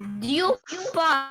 Diupa.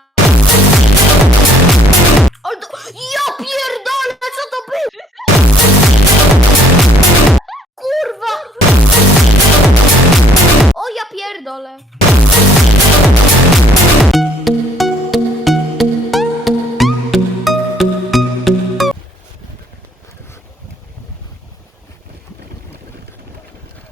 O, to... Ja pierdolę, co to było? Kurwa. O, ja pierdolę.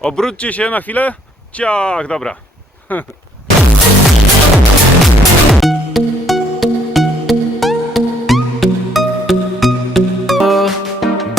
Obróćcie się na chwilę. Ciach, dobra.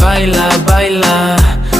Baila, baila,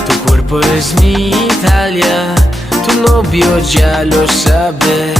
tu cuerpo es mi Italia. Tu novio ya lo sabe,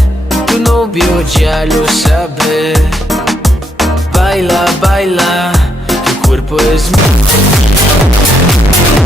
tu novio ya lo sabe. Baila, baila, tu cuerpo es mi